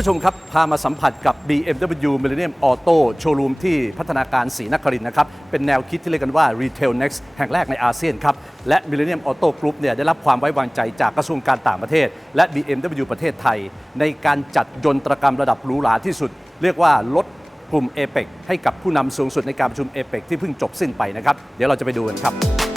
ผู้ชมครับ พามาสัมผัสกับ BMW Millennium Auto โชว์รูมที่พัฒนาการศรีนครินทร์นะครับ เป็นแนวคิดที่เรียกกันว่า Retail Next แห่งแรกในอาเซียนครับ และ Millennium Auto Group เนี่ยได้รับความไว้วางใจจากกระทรวงการต่างประเทศ และ BMW ประเทศไทย ในการจัดยนตรกรรมระดับหรูหราที่สุด เรียกว่าลดกลุ่ม APEC ให้กับผู้นำสูงสุดในการประชุม APEC ที่เพิ่งจบสิ้นไปนะครับ เดี๋ยวเราจะไปดูกันครับ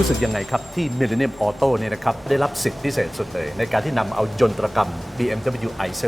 รู้สึกยังไงครับ ที่ Millennium Auto เนี่ยนะครับได้รับสิทธิพิเศษสุดเลย ในการที่นำเอายนตรกรรม BMW i7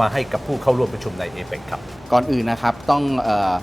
มาให้กับผู้เข้าร่วมประชุมใน APEC ครับ ก่อนอื่นนะครับต้องเออ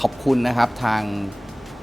ขอบคุณนะครับทาง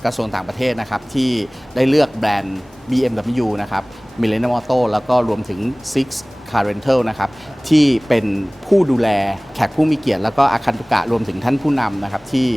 กระทรวงต่างประเทศนะครับ ที่ได้เลือกแบรนด์ BMW นะครับ Millennium Auto แล้วก็รวมถึง Six Car Rental นะครับ ที่เป็นผู้ดูแลแขกผู้มีเกียรติ แล้วก็อาคันตุกะรวมถึงท่านผู้นำนะครับที่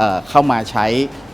เอ่อเข้ามาใช้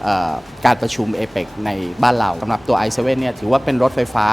เอ่อการประชุม APEC ในบ้านเราสำหรับตัว i7 เนี่ยถือว่าเป็นรถไฟฟ้า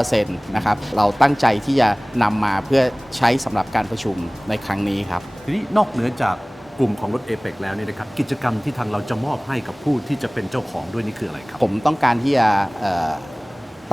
100%นะครับเราตั้งใจที่จะนำมาเพื่อใช้สำหรับการประชุมในครั้งนี้ครับ ทีนี้นอกเหนือจากกลุ่มของรถ APEC แล้วเนี่ยนะครับกิจกรรมที่ทางเราจะมอบให้กับผู้ที่จะเป็นเจ้าของด้วยนี่คืออะไรครับ ผมต้องการที่จะเอ่อ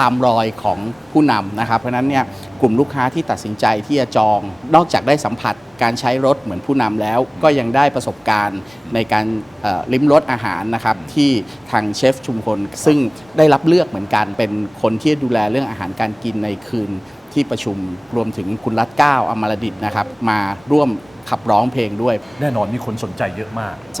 ตามรอยของผู้นำนะครับ เพราะฉะนั้นเนี่ยกลุ่มลูกค้าที่ตัดสินใจที่จะจอง นอกจากได้สัมผัสการใช้รถเหมือนผู้นำแล้ว ก็ยังได้ประสบการณ์ในการเอ่อลิ้มรสอาหารนะครับที่ทางเชฟชุมพลซึ่งได้รับเลือกเหมือนกันเป็นคนที่ดูแลเรื่องอาหารการกินในคืนที่ประชุมรวมถึงคุณรัตเก้าอมรดิตนะครับมาร่วมขับร้องเพลงด้วย แน่นอนมีคนสนใจเยอะมากส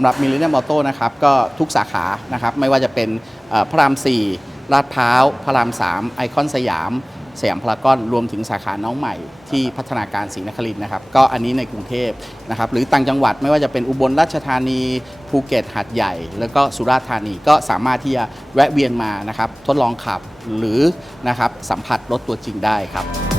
ำหรับมิลเลน i u m มอโต้นะครับก็ทุกสาขานะครับไม่ว่าจะเป็นเอ่อพระราม4 ลาดพร้าว พระราม3ไอคอนสยาม สยามพารากอน รวมถึงสาขาน้องใหม่ที่พัฒนาการศรีนครินทร์นะครับ ก็อันนี้ในกรุงเทพนะครับ หรือต่างจังหวัดไม่ว่าจะเป็นอุบลราชธานี ภูเก็ต หาดใหญ่ แล้วก็สุราษฎร์ธานี ก็สามารถที่จะแวะเวียนมานะครับ ทดลองขับหรือนะครับสัมผัสรถตัวจริงได้ครับ